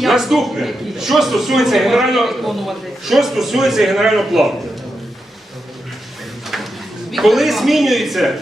Наступне, що стосується генерального, що стосується генерального плану. Коли змінюється,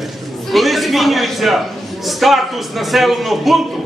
коли змінюється статус населеного пункту,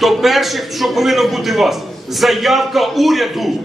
то перше, що повинно бути у вас, заявка уряду.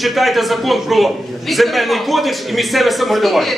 Читайте закон про земельний кодекс і місцеве самоврядування.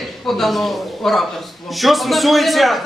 Що стосується,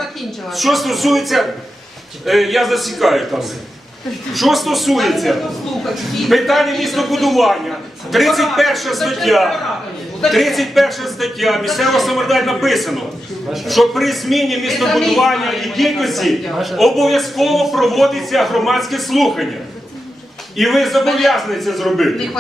що стосується, е, я засікаю там. Що стосується питання містобудування, 31 стаття, 31 стаття місцевого самоврядування написано, що при зміні містобудування і кількості обов'язково проводиться громадське слухання. І ви зобов'язані це зробити.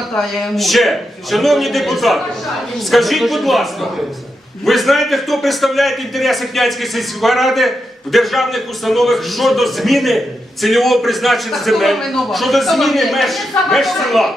Ще, шановні депутати, скажіть, будь ласка, ви знаєте, хто представляє інтереси Князької сільської ради в державних установах щодо зміни цільового призначення земель, щодо зміни меж, меж села?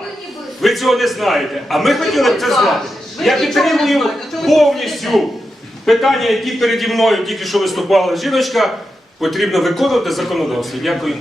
Ви цього не знаєте. А ми хотіли б це знати. Я підтримую повністю питання, які переді мною тільки що виступала жіночка. Потрібно виконувати законодавство. Дякую.